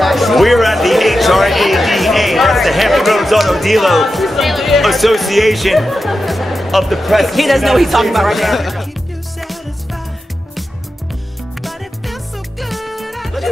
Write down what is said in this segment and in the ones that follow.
We're at the HRADA, that's the Hampton Roads Auto Dealer Association of the Press. He doesn't know what he's talking about right now.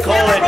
Call it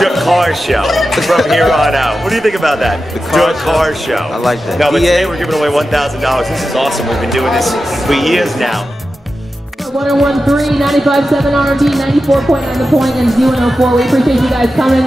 the car show from here on out. What do you think about that? The car car show. I like that. No, but DA? today we're giving away $1,000. This is awesome. We've been doing this for years now. 1013, 95.7 R&B, 94.9 The Point, and Z104. We appreciate you guys coming.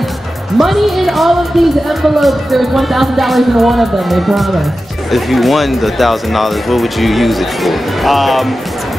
Money in all of these envelopes. There's $1,000 in one of them, they promise. If you won the thousand dollars, what would you use it for? Um,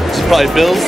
it's probably bills.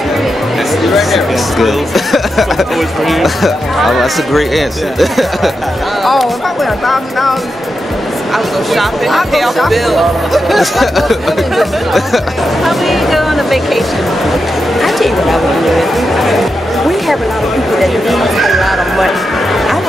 That's right there. That's good. Some for him. Oh, that's a great answer. Oh, if I win a thousand dollars, I would go shopping. I'd pay off the bill. Probably go on a vacation.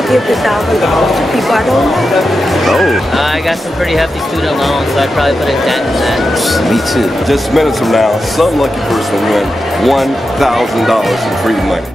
Give the thousand dollars to people I don't know. oh, Uh, I got some pretty hefty student loans, so I'd probably put a dent in that. me too. Just minutes from now, some lucky person will win one thousand dollars in free money.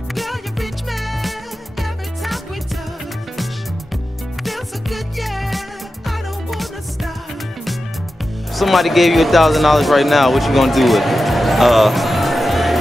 Somebody gave you a thousand dollars right now, what you gonna do with it?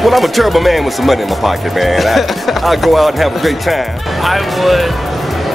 Well, I'm a terrible man with some money in my pocket, man. I, I go out and have a great time. I would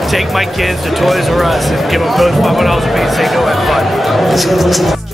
take my kids to Toys R Us and give them both $500 a piece say, go have fun.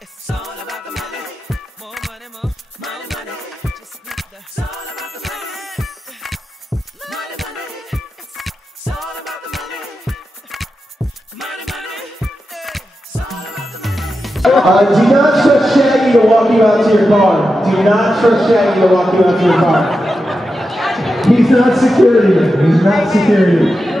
Uh, do trust Shaggy to walk you out to your car. Do not trust Shaggy to walk you out to your car. He's not security. He's not security.